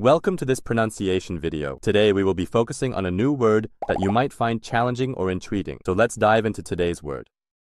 Welcome to this pronunciation video. Today we will be focusing on a new word that you might find challenging or intriguing. So let's dive into today's word.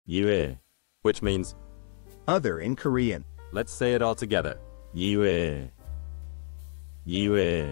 ioeui, which means Other in Korean. let's say it all together. ioeui. ioeui.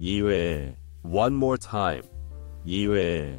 ioeui. One more time. ioeui.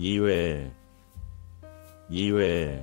ioeui. ioeui.